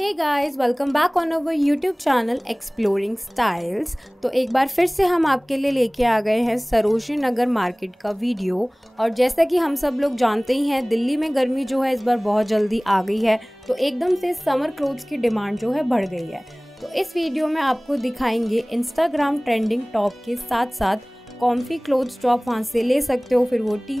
Hey guys welcome back on our YouTube channel exploring styles तो एक बार फिर से हम आपके लिए लेके आ गए हैं सरोजनी नगर मार्केट का वीडियो। और जैसा कि हम सब लोग जानते ही हैं, दिल्ली में गर्मी जो है इस बार बहुत जल्दी आ गई है। तो एकदम से समर क्लोथ्स की डिमांड जो है बढ़ गई है। तो इस वीडियो में आपको दिखाएँगे इंस्टाग्राम ट्रेंडिंग टॉप के साथ साथ कॉम्फी क्लोथ्स जो आप वहाँ से ले सकते हो। फिर वो टी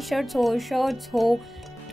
शर्ट्स हो शर्ट्स हो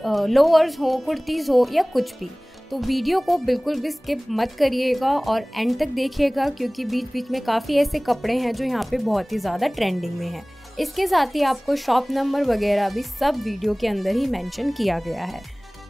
लोअर्स हो, कुर्तीज़ हो या कुछ भी। तो वीडियो को बिल्कुल भी स्किप मत करिएगा और एंड तक देखिएगा, क्योंकि बीच बीच में काफ़ी ऐसे कपड़े हैं जो यहाँ पे बहुत ही ज़्यादा ट्रेंडिंग में हैं। इसके साथ ही आपको शॉप नंबर वगैरह भी सब वीडियो के अंदर ही मेंशन किया गया है।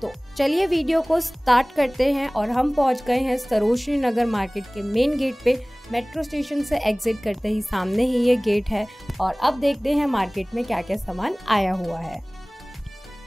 तो चलिए वीडियो को स्टार्ट करते हैं और हम पहुँच गए हैं सरोजनी नगर मार्केट के मेन गेट पे। मेट्रो स्टेशन से एग्जिट करते ही सामने ही ये गेट है और अब देखते हैं मार्केट में क्या क्या सामान आया हुआ है।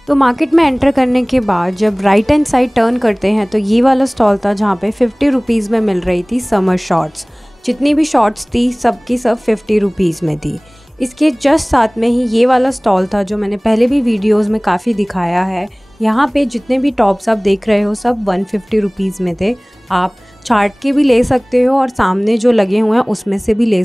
तो मार्केट में एंटर करने के बाद जब राइट एंड साइड टर्न करते हैं तो ये वाला स्टॉल था जहाँ पे फिफ्टी रुपीज़ में मिल रही थी समर शॉर्ट्स जितनी भी शॉर्ट्स थी सब की सब फिफ्टी रुपीज़ में थी। इसके जस्ट साथ में ही ये वाला स्टॉल था जो मैंने पहले भी वीडियोज़ में काफ़ी दिखाया है। यहाँ पे जितने भी टॉप्स आप देख रहे हो, सब वन फिफ्टी रुपीज़ में थे। आप चार्ट के भी ले सकते हो और सामने जो लगे हुए हैं, उसमें से भी ले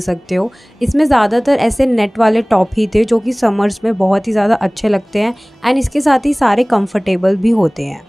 सकते हो। इसमें ज़्यादातर ऐसे नेट वाले टॉप ही थे, जो कि समर्स में बहुत ही ज़्यादा अच्छे लगते हैं एंड इसके साथ ही सारे कंफर्टेबल भी होते हैं।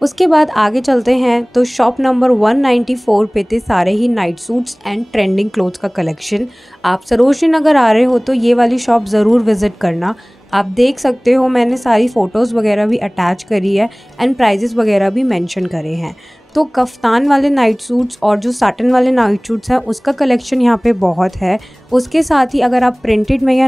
उसके बाद आगे चलते हैं तो शॉप नंबर 194 पे थे सारे ही night suits and trending clothes का कलेक्शन आप सरोजनी नगर आ रहे हो तो ये वाली शॉप ज़रूर विज़िट करना। आप देख सकते हो, मैंने सारी फ़ोटोज़ वगैरह भी अटैच करी है एंड प्राइजेस वगैरह भी मेंशन करे हैं। तो कफ्तान वाले नाइट सूट्स और जो साटन वाले नाइट सूट्स हैं, उसका कलेक्शन यहाँ पे बहुत है। उसके साथ ही अगर आप प्रिंटेड में या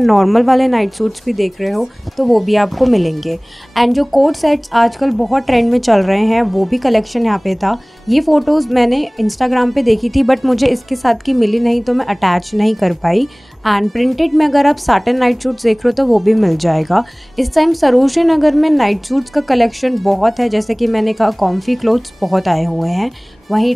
नॉर्मल वाले नाइट सूट्स भी देख रहे हो तो वो भी आपको मिलेंगे। एंड जो कोट सेट्स आजकल बहुत ट्रेंड में चल रहे हैं, वो भी कलेक्शन यहाँ पे था। ये फ़ोटोज़ मैंने इंस्टाग्राम पे देखी थी बट मुझे इसके साथ की मिली नहीं तो मैं अटैच नहीं कर पाई। एंड प्रिंटेड में अगर आप साटन नाइट सूट्स देख रहे हो तो वो भी मिल जाएगा। इस टाइम सरोजनी नगर में नाइट सूट्स का कलेक्शन बहुत है। जैसे कि मैंने कहा कॉम्फी क्लोथ्स बहुत आए हुए हैं। वहीं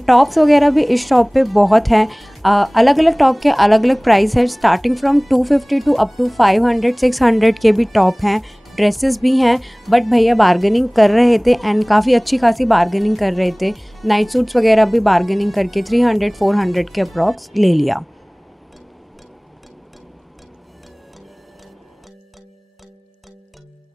टॉप्स वगैरह भी इस शॉप पे बहुत हैं। अलग अलग टॉप के अलग अलग प्राइस है starting from 250 to up to 500 600 के भी टॉप हैं। ड्रेसेस भी हैं। बट भैया बार्गेनिंग कर रहे थे एंड काफ़ी अच्छी खासी बार्गेनिंग कर रहे थे। नाइट सूट्स वगैरह भी बार्गेनिंग करके 300 400 के अप्रॉक्स ले लिया।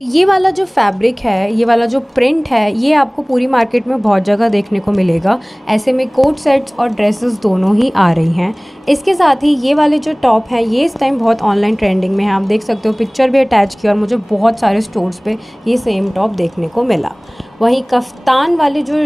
ये वाला जो फैब्रिक है, ये वाला जो प्रिंट है, ये आपको पूरी मार्केट में बहुत जगह देखने को मिलेगा। ऐसे में कोट सेट्स और ड्रेसेस दोनों ही आ रही हैं। इसके साथ ही ये वाले जो टॉप हैं, ये इस टाइम बहुत ऑनलाइन ट्रेंडिंग में है। आप देख सकते हो पिक्चर भी अटैच किया और मुझे बहुत सारे स्टोर्स पे ये सेम टॉप देखने को मिला। वहीं कफ्तान वाले जो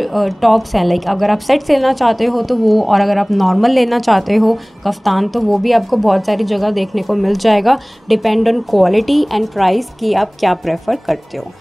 टॉप्स हैं लाइक अगर आप सेट्स लेना चाहते हो तो वो और अगर आप नॉर्मल लेना चाहते हो कफ्तान तो वो भी आपको बहुत सारी जगह देखने को मिल जाएगा। Depend on quality and price कि आप क्या प्रेफर करते हो।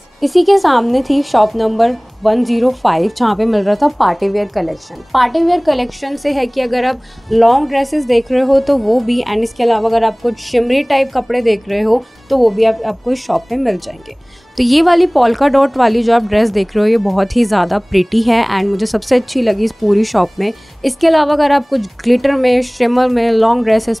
इसी के सामने थी शॉप नंबर 105 जहाँ पे मिल रहा था party wear collection party wear collection से है कि अगर आप लॉन्ग ड्रेसेस देख रहे हो तो वो भी एंड इसके अलावा अगर आप कुछ शिमरी टाइप कपड़े देख रहे हो तो वो भी आप, आपको इस शॉप पे मिल जाएँगे। तो ये वाली पोलका डॉट वाली जो आप ड्रेस देख रहे हो, ये बहुत ही ज़्यादा प्रिटी है एंड मुझे सबसे अच्छी लगी इस पूरी शॉप में। इसके अलावा अगर आप कुछ ग्लिटर में श्रिमर में long dresses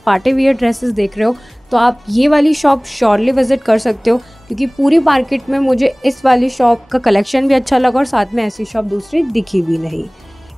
party wear dresses देख रहे हो तो आप ये वाली शॉप श्योरली विज़िट कर सकते हो, क्योंकि पूरी मार्केट में मुझे इस वाली शॉप का कलेक्शन भी अच्छा लगा और साथ में ऐसी शॉप दूसरी दिखी भी नहीं।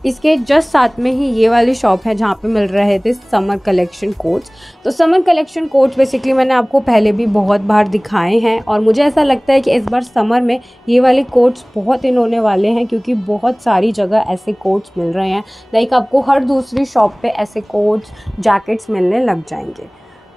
इसके जस्ट साथ में ही ये वाली शॉप है जहाँ पे मिल रहे थे समर कलेक्शन कोट्स तो समर कलेक्शन कोट्स बेसिकली मैंने आपको पहले भी बहुत बार दिखाए हैं और मुझे ऐसा लगता है कि इस बार समर में ये वाले कोट्स बहुत इन होने वाले हैं क्योंकि बहुत सारी जगह ऐसे कोट्स मिल रहे हैं. लाइक आपको हर दूसरी शॉप पर ऐसे कोट्स जैकेट्स मिलने लग जाएँगे.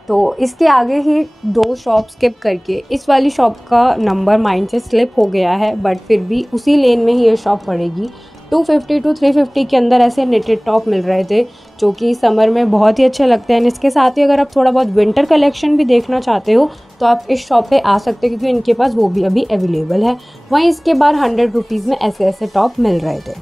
तो इसके आगे ही दो शॉप स्किप करके इस वाली शॉप का नंबर माइंड से स्लिप हो गया है बट फिर भी उसी लेन में ही ये शॉप पड़ेगी. 250 टू 350 के अंदर ऐसे नेटेड टॉप मिल रहे थे, जो कि समर में बहुत ही अच्छे लगते हैं। इसके साथ ही अगर आप थोड़ा बहुत विंटर कलेक्शन भी देखना चाहते हो तो आप इस शॉप पे आ सकते हो, क्योंकि इनके पास वो भी अभी अवेलेबल है। वहीं इसके बाद हंड्रेड रुपीज़ में ऐसे ऐसे टॉप मिल रहे थे।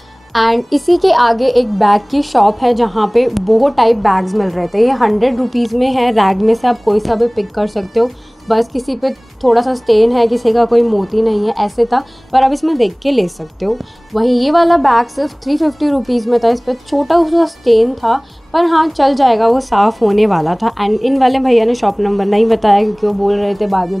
एंड इसी के आगे एक बैग की शॉप है, जहाँ पे बहुत टाइप बैग्स मिल रहे थे। ये हंड्रेड रुपीज़ में है रैग में से आप कोई सा भी पिक कर सकते हो। बस किसी पे थोड़ा सा स्टेन है, किसी का कोई मोती नहीं है, ऐसे था, पर आप इसमें देख के ले सकते हो। वहीं ये वाला बैग सिर्फ़ थ्री फिफ्टी रुपीज़ में था, इस पर छोटा सा स्टेन था, पर हाँ चल जाएगा, वो साफ़ होने वाला था। एंड इन वाले भैया ने शॉप नंबर नहीं बताया, क्योंकि वो बोल रहे थे बाद में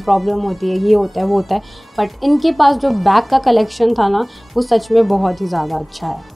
प्रॉब्लम होती है, ये होता है, वो होता है। बट इनके पास जो बैग का कलेक्शन था ना, वो सच में बहुत ही ज़्यादा अच्छा है।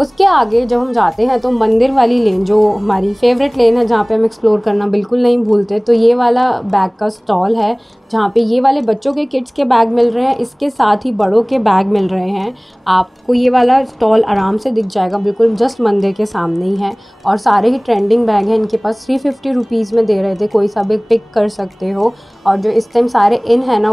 उसके आगे जब हम जाते हैं तो मंदिर वाली लेन जो हमारी फेवरेट लेन है, जहाँ पे हम एक्सप्लोर करना बिल्कुल नहीं भूलते तो ये वाला बैग का स्टॉल है, जहाँ पे ये वाले बच्चों के किड्स के बैग मिल रहे हैं, इसके साथ ही बड़ों के बैग मिल रहे हैं। आपको ये वाला स्टॉल आराम से दिख जाएगा, बिल्कुल जस्ट मंदिर के सामने ही है, और सारे ही ट्रेंडिंग बैग हैं, इनके पास थ्री फिफ्टी रुपीज़ में दे रहे थे, कोई सा भी पिक कर सकते हो, और जो इस टाइम सारे इन है ना,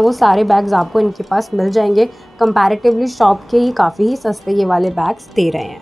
वो सारे बैग्स आपको इनके पास मिल जाएँगे कंपैरेटिवली शॉप के ही काफ़ी ही सस्ते ये वाले बैग्स दे रहे हैं।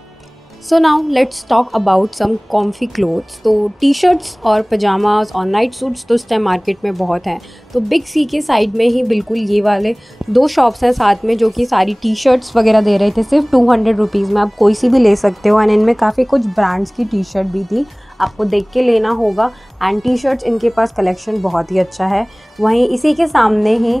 So now let's talk about some comfy clothes तो टी शर्ट्स और पजामाज और नाइट सूट्स तो इस टाइम मार्केट में बहुत हैं। तो बिग सी के साइड में ही बिल्कुल ये वाले दो शॉप्स हैं साथ में जो कि सारी टी शर्ट्स वगैरह दे रहे थे। सिर्फ़ टू हंड्रेड रुपीज़ में आप कोई सी भी ले सकते हो। एंड इनमें काफ़ी कुछ ब्रांड्स की टी शर्ट भी थी। आपको देख के लेना होगा। एंड टी शर्ट्स इनके पास कलेक्शन बहुत ही अच्छा है। वहीं इसी के सामने ही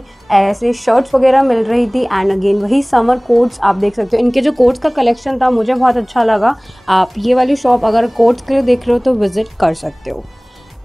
ऐसे शर्ट्स वगैरह मिल रही थी। एंड अगेन वही समर कोट्स आप देख सकते हो। इनके जो कोट्स का कलेक्शन था, मुझे बहुत अच्छा लगा। आप ये वाली शॉप अगर कोट्स के लिए देख रहे हो तो विज़िट कर सकते हो।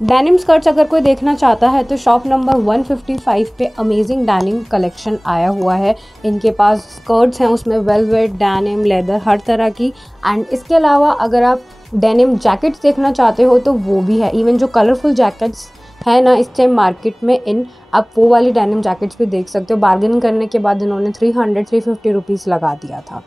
डैनिम स्कर्ट्स अगर कोई देखना चाहता है तो शॉप नंबर 155 पे अमेजिंग डैनिम कलेक्शन आया हुआ है। इनके पास स्कर्ट्स हैं, उसमें वेलवेट डैनिम लेदर हर तरह की। एंड इसके अलावा अगर आप डेनिम जैकेट्स देखना चाहते हो तो वो भी है। इवन जो कलरफुल जैकेट्स है ना, इस टाइम मार्केट में इन, आप वो वाली डेनिम जैकेट्स भी देख सकते हो। बार्गेन करने के बाद इन्होंने three hundred three fifty rupees लगा दिया था।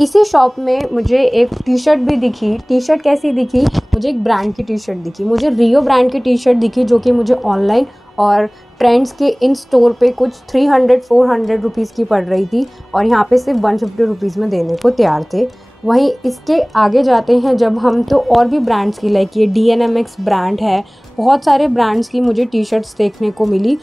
इसी शॉप में मुझे एक टी शर्ट भी दिखी। टी शर्ट कैसी दिखी? मुझे एक ब्रांड की टी शर्ट दिखी। मुझे रियो ब्रांड की टी शर्ट दिखी जो कि मुझे ऑनलाइन और ट्रेंड्स के इन स्टोर पे कुछ three hundred four hundred rupees की पड़ रही थी और यहाँ पे सिर्फ़ वन फिफ्टी रुपीज़ में देने को तैयार थे। वहीं इसके आगे जाते हैं जब हम तो और भी ब्रांड्स की लाइक ये D N M X brand है। बहुत सारे ब्रांड्स की मुझे टी शर्ट्स देखने को मिली,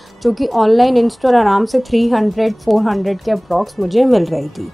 जो कि ऑनलाइन इन स्टोर आराम से थ्री हंड्रेड फोर हंड्रेड के अप्रॉक्स मुझे मिल रही थी।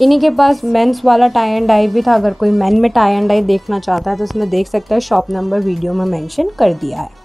इन्हीं के पास मेंस वाला टाई एंड डाई भी था, अगर कोई मैन में टाई एंड डाई देखना चाहता है तो उसमें देख सकता है शॉप नंबर वीडियो में मेंशन कर दिया है।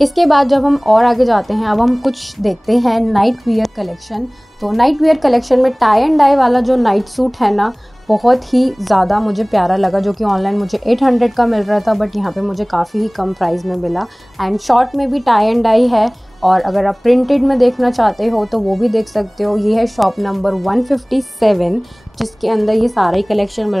इसके बाद जब हम और आगे जाते हैं, अब हम कुछ देखते हैं नाइट वियर कलेक्शन तो नाइट वियर कलेक्शन में टाई एंड डाई वाला जो नाइट सूट है ना, बहुत ही ज़्यादा मुझे प्यारा लगा, जो कि ऑनलाइन मुझे 800 का मिल रहा था बट यहाँ पे मुझे काफ़ी ही कम प्राइस में मिला। एंड शॉर्ट में भी टाई एंड डाई है। और अगर आप प्रिंटेड में देखना चाहते हो तो वो भी देख सकते हो। ये है शॉप नंबर 157 जिसके अंदर ये सारा ही कलेक्शन मिल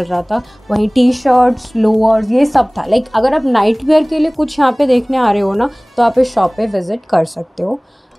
रहा था। वहीं टी शर्ट्स लोअर्स ये सब था। लाइक अगर आप नाइट वेयर के लिए कुछ यहाँ पे देखने आ रहे हो ना तो आप इस शॉप पे विज़िट कर सकते हो।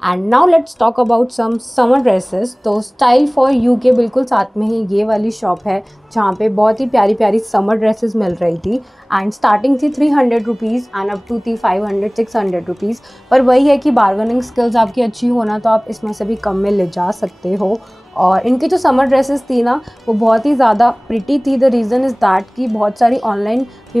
And now let's talk about some summer dresses तो स्टाइल फॉर यू के बिल्कुल साथ में ही ये वाली शॉप है, जहाँ पे बहुत ही प्यारी प्यारी समर ड्रेसेस मिल रही थी। एंड स्टार्टिंग थी three hundred rupees and up to थी five hundred six hundred rupees पर वही है कि बार्गनिंग स्किल्स आपकी अच्छी होना तो आप इसमें से भी कम में ले जा सकते हो। और इनकी जो समर ड्रेसेस थी ना, वो बहुत ही ज़्यादा प्रिटी थी। द रीज़न इज़ दैट कि बहुत सारी ऑनलाइन भी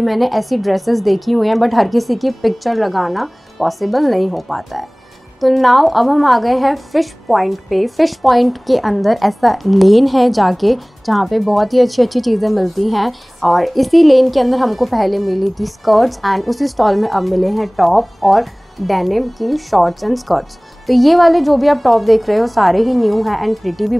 मैंने ऐसी ड्रेसेस देखी हुई हैं बट हर किसी की पिक्चर लगाना पॉसिबल नहीं हो पाता है। तो नाव अब हम आ गए हैं फ़िश पॉइंट पे। फ़िश पॉइंट के अंदर ऐसा लेन है जाके, जहाँ पे बहुत ही अच्छी अच्छी चीज़ें मिलती हैं। और इसी लेन के अंदर हमको पहले मिली थी स्कर्ट्स एंड उसी स्टॉल में अब मिले हैं टॉप और डेनिम की शॉर्ट्स एंड स्कर्ट्स तो ये वाले जो भी आप टॉप देख रहे हो, सारे ही न्यू हैं एंड प्रिटी भी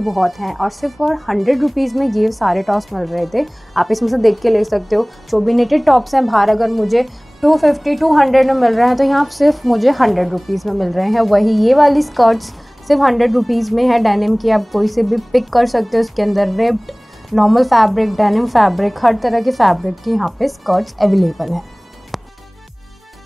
बहुत हैं। और सिर्फ़ और हंड्रेड रुपीज़ में ये सारे टॉप्स मिल रहे थे। आप इसमें से देख के ले सकते हो। जो भी नेटेड टॉप्स हैं। बाहर अगर मुझे टू फिफ्टी, टू हंड्रेड में मिल रहे हैं तो यहाँ सिर्फ़ मुझे हंड्रेड रुपीज़ में मिल रहे हैं। वही ये वाली स्कर्ट्स सिर्फ़ हंड्रेड रुपीज़ में है, डेनिम की आप कोई से भी पिक कर सकते हो उसके अंदर। Ripped normal fabric, denim fabric, हर तरह के फैब्रिक की यहाँ पे स्कर्ट्स अवेलेबल हैं।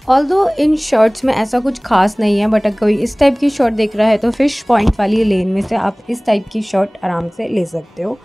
ऑल दो इन शर्ट्स में ऐसा कुछ खास नहीं है बट अगर कोई इस टाइप की शर्ट देख रहा है तो फ़िश पॉइंट वाली लेन में से आप इस टाइप की शर्ट आराम से ले सकते हो।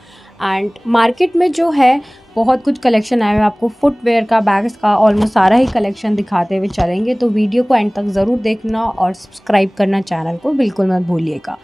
एंड मार्केट में जो है, बहुत कुछ कलेक्शन आया हुआ आपको। फुटवेयर का बैग्स का ऑलमोस्ट सारा ही कलेक्शन दिखाते हुए चलेंगे। तो वीडियो को एंड तक ज़रूर देखना और सब्सक्राइब करना चैनल को बिल्कुल मत भूलिएगा।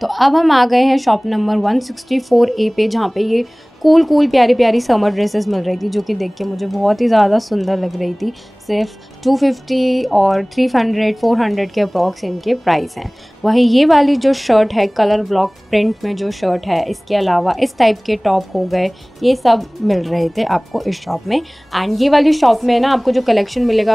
तो अब हम आ गए हैं शॉप नंबर 164 ए पे, जहाँ पे ये कूल कूल प्यारी प्यारी समर ड्रेसेस मिल रही थी, जो कि देख के मुझे बहुत ही ज़्यादा सुंदर लग रही थी। सिर्फ़ 250 और 300 400 के अप्रॉक्स इनके प्राइस हैं। वहीं ये वाली जो शर्ट है, कलर ब्लॉक प्रिंट में जो शर्ट है, इसके अलावा इस टाइप के टॉप हो गए, ये सब मिल रहे थे आपको इस शॉप में। एंड ये वाली शॉप में ना आपको जो कलेक्शन मिलेगा,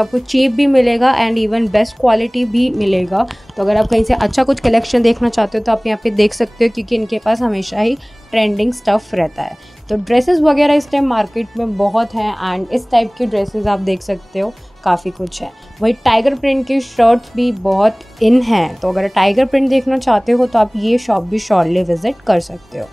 आपको चीप भी मिलेगा एंड इवन बेस्ट क्वालिटी भी मिलेगा। तो अगर आप कहीं से अच्छा कुछ कलेक्शन देखना चाहते हो तो आप यहाँ पे देख सकते हो, क्योंकि इनके पास हमेशा ही ट्रेंडिंग स्टफ़ रहता है। तो ड्रेसेस वगैरह इस टाइम मार्केट में बहुत हैं एंड इस टाइप की ड्रेसेस आप देख सकते हो, काफ़ी कुछ है। वही टाइगर प्रिंट की शर्ट्स भी बहुत इन हैं। तो अगर टाइगर प्रिंट देखना चाहते हो तो आप ये शॉप भी शॉर्टली विज़िट कर सकते हो।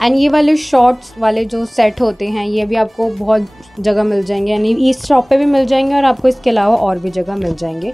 एंड ये वाले शॉर्ट्स वाले जो सेट होते हैं, ये भी आपको बहुत जगह मिल जाएँगे। यानी इस शॉप पे भी मिल जाएँगे और आपको इसके अलावा और भी जगह मिल जाएँगे।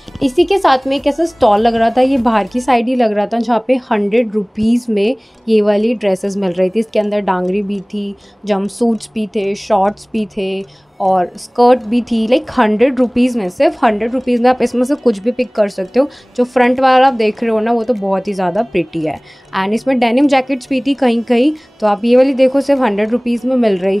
इसी के साथ में एक ऐसा स्टॉल लग रहा था, ये बाहर की साइड ही लग रहा था, जहाँ पे हंड्रेड रुपीज़ में ये वाली ड्रेसेस मिल रही थी। इसके अंदर डांगरी भी थी जम सूट्स भी थे शॉर्ट्स भी थे और स्कर्ट भी थी। लाइक हंड्रेड रुपीज़ में, सिर्फ़ हंड्रेड रुपीज़ में आप इसमें से कुछ भी पिक कर सकते हो। जो फ्रंट वाला आप देख रहे हो ना, वो तो बहुत ही ज़्यादा प्रिटी है। एंड इसमें डेनिम जैकेट्स भी थी कहीं कहीं तो आप ये वाली देखो, सिर्फ़ हंड्रेड रुपीज़ में मिल रही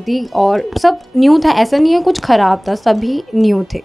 थी। और सब न्यू था, ऐसा नहीं है कुछ ख़राब था, सभी न्यू थे।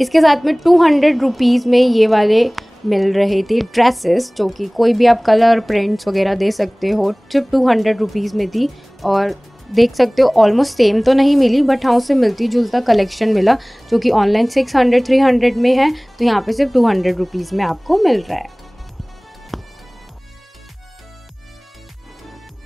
इसके साथ में टू हंड्रेड रुपीज़ में ये वाले मिल रहे थे ड्रेसेस जो कि कोई भी आप कलर प्रिंट्स वगैरह दे सकते हो, सिर्फ़ टू हंड्रेड रुपीज़ में थी और देख सकते हो ऑलमोस्ट सेम तो नहीं मिली बट हाँ उससे मिलती जुलता कलेक्शन मिला, जो कि online six hundred three hundred में है तो यहाँ पे सिर्फ़ टू हंड्रेड रुपीज़ में आपको मिल रहा है।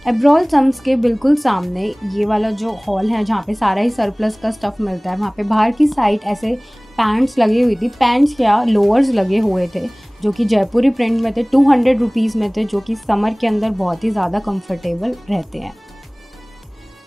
एब्रॉल सम्स के बिल्कुल सामने ये वाला जो हॉल है, जहाँ पे सारा ही सरप्लस का स्टफ़ मिलता है, वहाँ पे बाहर की साइड ऐसे पैंट्स लगी हुई थी। पैंट्स क्या? लोअर्स लगे हुए थे, जो कि जयपुरी प्रिंट में थे। टू हंड्रेड रुपीज़ में थे, जो कि समर के अंदर बहुत ही ज़्यादा कंफर्टेबल रहते हैं।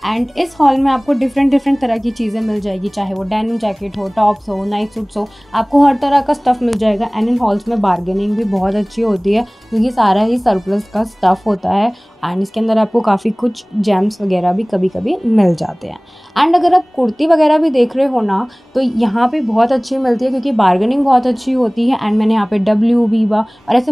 एंड इस हॉल में आपको डिफरेंट डिफरेंट तरह की चीज़ें मिल जाएगी, चाहे वो डेनिम जैकेट हो टॉप्स हो नाइट सूट्स हो, आपको हर तरह का स्टफ़ मिल जाएगा एंड इन हॉल्स में बार्गेनिंग भी बहुत अच्छी होती है, क्योंकि सारा ही सरप्लस का स्टफ़ होता है एंड इसके अंदर आपको काफ़ी कुछ जेम्स वगैरह भी कभी कभी मिल जाते हैं। एंड अगर आप कुर्ती वगैरह भी देख रहे हो ना तो यहाँ पे बहुत अच्छी मिलती है क्योंकि बार्गेनिंग बहुत अच्छी होती है एंड मैंने यहाँ पे डब्ल्यू वीवा और ऐसे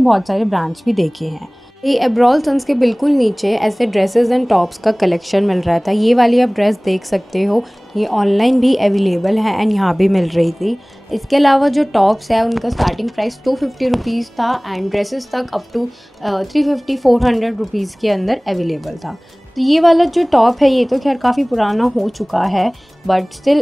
बहुत सारे ब्रांड्स भी देखे हैं। ये एब्रॉल सन्स के बिल्कुल नीचे ऐसे ड्रेसेस एंड टॉप्स का कलेक्शन मिल रहा था। ये वाली आप ड्रेस देख सकते हो। ये ऑनलाइन भी अवेलेबल है एंड यहाँ भी मिल रही थी। इसके अलावा जो टॉप्स है, उनका starting price two fifty rupees था एंड ड्रेसेस तक up to three fifty four hundred rupees के अंदर अवेलेबल था। तो ये वाला जो टॉप है, ये तो खैर काफ़ी पुराना हो चुका है बट स्टिल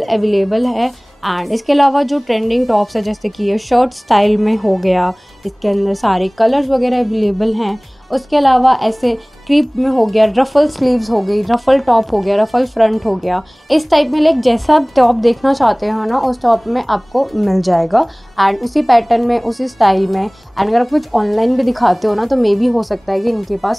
अवेलेबल है। एंड इसके अलावा जो ट्रेंडिंग टॉप्स है, जैसे कि ये शर्ट स्टाइल में हो गया, इसके अंदर सारे कलर्स वगैरह अवेलेबल हैं। उसके अलावा ऐसे क्रीप में हो गया रफ़ल स्लीव्स हो गई रफ़ल टॉप हो गया रफ़ल फ्रंट हो गया। इस टाइप में लाइक जैसा आप टॉप देखना चाहते हो ना, उस टॉप में आपको मिल जाएगा। एंड उसी पैटर्न में, उसी स्टाइल में। एंड अगर आप कुछ ऑनलाइन भी दिखाते हो ना तो मे भी हो सकता है कि इनके पास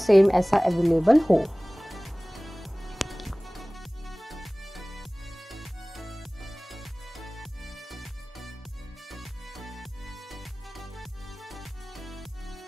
सेम ऐसा अवेलेबल हो।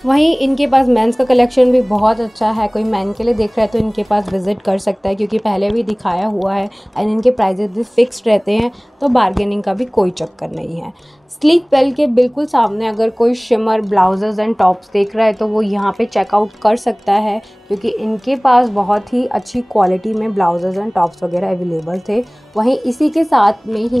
वहीं इनके पास मेंस का कलेक्शन भी बहुत अच्छा है। कोई मैन के लिए देख रहा है तो इनके पास विज़िट कर सकता है क्योंकि पहले भी दिखाया हुआ है एंड इनके प्राइजेस भी फिक्स रहते हैं तो बार्गेनिंग का भी कोई चक्कर नहीं है। स्लीप वेल के बिल्कुल सामने अगर कोई शिमर ब्लाउजेज एंड टॉप्स देख रहा है तो वो यहाँ पे चेकआउट कर सकता है क्योंकि इनके पास बहुत ही अच्छी क्वालिटी में ब्लाउजेज एंड टॉप्स वगैरह अवेलेबल थे। वहीं इसी के साथ में ही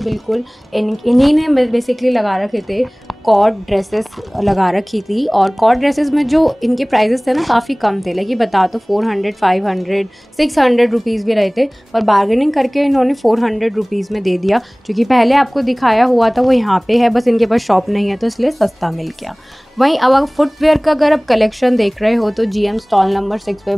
बिल्कुल इन, इन्हीं ने बेसिकली लगा रखे थे कॉट ड्रेसेस लगा रखी थी और कॉट ड्रेसेस में जो इनके प्राइजेस थे ना काफ़ी कम थे। लेकिन बता तो four hundred five hundred six hundred rupees भी रहे थे और बार्गेनिंग करके इन्होंने फोर हंड्रेड रुपीज़ में दे दिया, क्योंकि पहले आपको दिखाया हुआ था वो यहाँ पे है, बस इनके पास शॉप नहीं है तो इसलिए सस्ता मिल गया। वहीं अब फुटवेयर का अगर आप कलेक्शन देख रहे हो तो जीएम स्टॉल नंबर सिक्स पे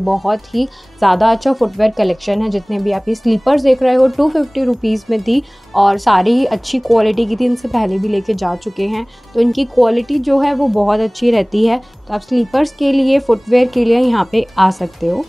बहुत ही ज़्यादा अच्छा फुटवेयर कलेक्शन है, जितने भी आप ये स्लीपर्स देख रहे हो टू फिफ्टी रुपीज़ में थी और सारी ही अच्छी क्वालिटी की थी, इनसे पहले भी लेके जा चुके हैं। तो इनकी क्वालिटी जो है, वो बहुत अच्छी रहती है। तो आप स्लीपर्स के लिए फुटवेयर के लिए यहाँ पर आ सकते हो।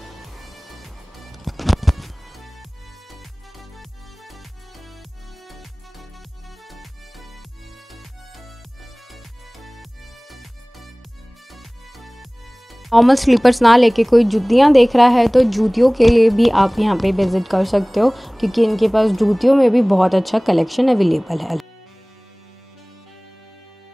नॉर्मल स्लीपर्स ना लेके कोई जूतियाँ देख रहा है तो जूतियों के लिए भी आप यहाँ पे विज़िट कर सकते हो, क्योंकि इनके पास जूतियों में भी बहुत अच्छा कलेक्शन अवेलेबल है।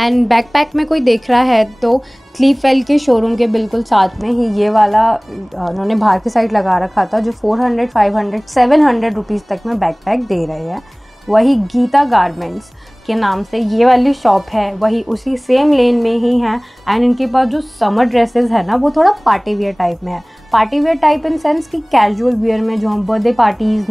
एंड बैकपैक में कोई देख रहा है तो क्लीफेल के शोरूम के बिल्कुल साथ में ही ये वाला उन्होंने बाहर की साइड लगा रखा था जो 400, 500, 700 रुपीज़ तक में बैकपैक दे रहे हैं। वही गीता गारमेंट्स के नाम से ये वाली शॉप है। वही उसी सेम लेन में ही है। एंड इनके पास जो समर ड्रेसेस है ना वो थोड़ा पार्टी वेयर टाइप में है। Party wear type in sense कि कैजुअल वेयर में जो हम बर्थडे पार्टीज़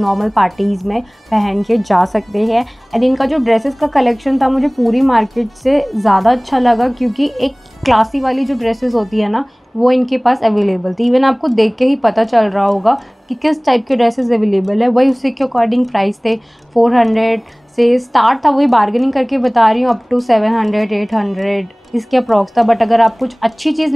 नॉर्मल पार्टीज़ में पहन के जा सकते हैं। एंड इनका जो ड्रेसेस का कलेक्शन था, मुझे पूरी मार्केट से ज़्यादा अच्छा लगा क्योंकि एक क्लासी वाली जो ड्रेसेस होती है ना वो इनके पास अवेलेबल थी। इवन आपको देख के ही पता चल रहा होगा कि किस टाइप के ड्रेसेस अवेलेबल है। वही उसी के अकॉर्डिंग प्राइस थे 400 से स्टार्ट था, वही बार्गेनिंग करके बता रही हूँ अप टू 700 800 इसके अप्रॉक्स था। बट अगर आप कुछ अच्छी चीज़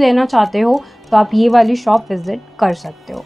लेना चाहते हो तो आप ये वाली शॉप विज़िट कर सकते हो।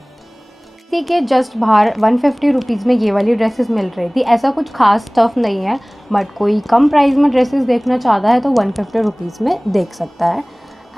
इसी के जस्ट बाहर वन फिफ्टी रुपीज़ में ये वाली ड्रेसेस मिल रही थी। ऐसा कुछ खास स्टफ़ नहीं है बट कोई कम प्राइस में ड्रेसेस देखना चाहता है तो वन फिफ्टी रुपीज़ में देख सकता है।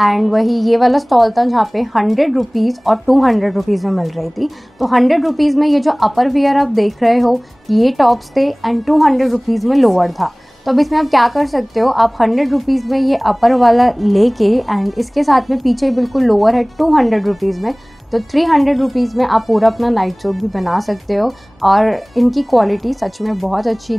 एंड वही ये वाला स्टॉल था जहाँ पे हंड्रेड रुपीज़ और टू हंड्रेड रुपीज़ में मिल रही थी। तो हंड्रेड रुपीज़ में ये जो अपर वेयर आप देख रहे हो, ये टॉप्स थे एंड टू हंड्रेड रुपीज़ में लोअर था। तो अब इसमें आप क्या कर सकते हो, आप हंड्रेड रुपीज़ में ये अपर वाला लेके एंड इसके साथ में पीछे बिल्कुल लोअर है टू हंड्रेड रुपीज़ में तो थ्री हंड्रेड रुपीज़ में आप पूरा अपना नाइट सूट भी बना सकते हो। और इनकी क्वालिटी सच में बहुत अच्छी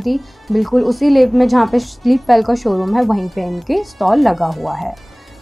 थी। बिल्कुल उसी लेप में जहाँ पे स्लीप वेल का शोरूम है, वहीं पे इनके स्टॉल लगा हुआ है।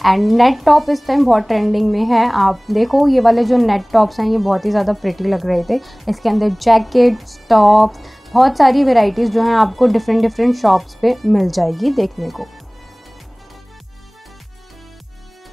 एंड नेट टॉप इस टाइम बहुत ट्रेंडिंग में है। आप देखो, ये वाले जो नेट टॉप्स हैं, ये बहुत ही ज़्यादा प्रिटी लग रहे थे। इसके अंदर जैकेट्स टॉप्स बहुत सारी वेराइटीज़ जो हैं, आपको डिफरेंट डिफरेंट शॉप्स पे मिल जाएगी देखने को।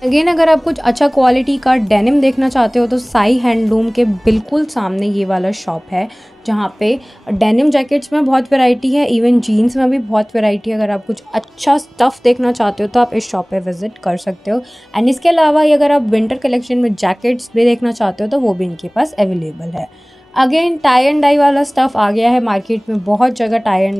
अगेन अगर आप कुछ अच्छा क्वालिटी का डेनिम देखना चाहते हो तो साई हैंडलूम के बिल्कुल सामने ये वाला शॉप है, जहाँ पे डेनिम जैकेट्स में बहुत वैरायटी है इवन जीन्स में भी बहुत वैरायटी है। अगर आप कुछ अच्छा स्टफ़ देखना चाहते हो तो आप इस शॉप पे विज़िट कर सकते हो। एंड इसके अलावा अगर आप विंटर कलेक्शन में जैकेट्स भी देखना चाहते हो तो वो भी इनके पास अवेलेबल है। अगेन टाई एंड डाई वाला स्टफ़ आ गया है मार्केट में, बहुत जगह टाई एंड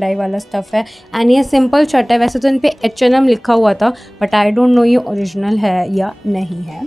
डाई वाला स्टफ़ है। एंड ये सिंपल शर्ट है, वैसे तो इन पर एच एन एम लिखा हुआ था बट आई डोंट नो ये ओरिजिनल है या नहीं है।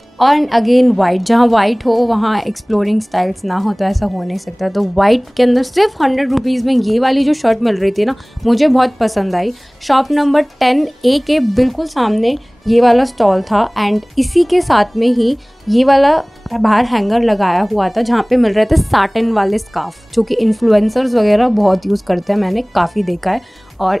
और अगेन वाइट जहाँ वाइट हो, वहाँ एक्सप्लोरिंग स्टाइल्स ना हो तो ऐसा हो नहीं सकता। तो वाइट के अंदर सिर्फ़ हंड्रेड रुपीज़ में ये वाली जो शर्ट मिल रही थी ना, मुझे बहुत पसंद आई। शॉप नंबर टेन ए के बिल्कुल सामने ये वाला स्टॉल था एंड इसी के साथ में ही ये वाला बाहर हैंगर लगाया हुआ था जहाँ पे मिल रहे थे साटन वाले स्काफ जो कि इन्फ्लुएंसर्स वगैरह बहुत यूज़ करते हैं, मैंने काफ़ी देखा है। और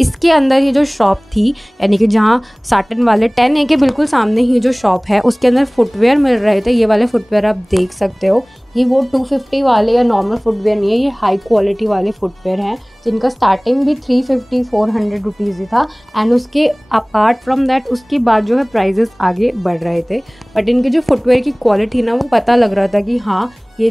इसके अंदर ये जो शॉप थी, यानी कि जहाँ साटन वाले टेन ए के बिल्कुल सामने ही जो शॉप है, उसके अंदर फुटवेयर मिल रहे थे, ये वाले फुटवेयर आप देख सकते हो। ये वो 250 वाले या नॉर्मल फुटवेयर नहीं है, ये हाई क्वालिटी वाले फुटवेयर हैं, जिनका स्टार्टिंग भी 350 400 रुपीज़ ही था एंड उसके अपार्ट फ्रॉम दैट उसके बाद जो है प्राइजेस आगे बढ़ रहे थे। बट इनके जो फुटवेयर की क्वालिटी ना, वो पता लग रहा था कि हाँ ये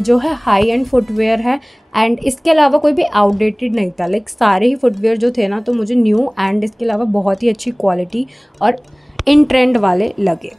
जो है हाई एंड फुटवेयर है एंड इसके अलावा कोई भी आउटडेटेड नहीं था। लाइक सारे ही फुटवेयर जो थे ना तो मुझे न्यू एंड इसके अलावा बहुत ही अच्छी क्वालिटी और इन ट्रेंड वाले लगे।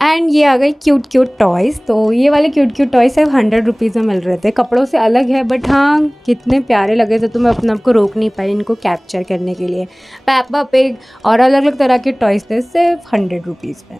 एंड ये आ गई क्यूट क्यूट टॉयज़ तो ये वाले क्यूट क्यूट टॉयज़ सिर्फ़ हंड्रेड रुपीज़ में मिल रहे थे. कपड़ों से अलग है बट हाँ कितने प्यारे लगे थे तो मैं अपने आप को रोक नहीं पाई इनको कैप्चर करने के लिए. पैपा पिग और अलग अलग तरह के टॉयज़ थे, सिर्फ़ हंड्रेड रुपीज़ में.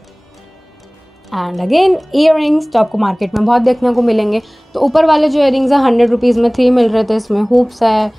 एंड अगेन ईयर रिंग्स तो आपको मार्केट में बहुत देखने को मिलेंगे. तो ऊपर वाले जो इयर हैं हंड्रेड रुपीज़ में थ्री मिल रहे थे, इसमें हुप्स है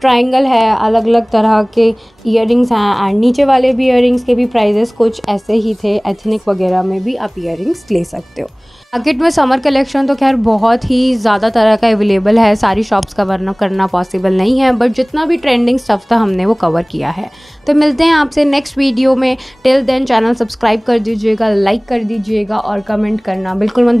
ट्राइंगल है अलग अलग तरह के इयर हैं एंड नीचे वाले भी इयर के भी प्राइजेस कुछ ऐसे ही थे एथनिक वगैरह में भी आप इयर ले सकते हो। मार्केट में समर कलेक्शन तो खैर बहुत ही ज़्यादा तरह का अवेलेबल है, सारी शॉप्स का कवर करना पॉसिबल नहीं है बट जितना भी ट्रेंडिंग स्टफ़ था हमने वो कवर किया है। तो मिलते हैं आपसे नेक्स्ट वीडियो में। टिल देन चैनल सब्सक्राइब कर दीजिएगा लाइक कर दीजिएगा और कमेंट करना बिल्कुल मत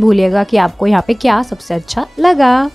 भूलिएगा कि आपको यहाँ पे क्या सबसे अच्छा लगा।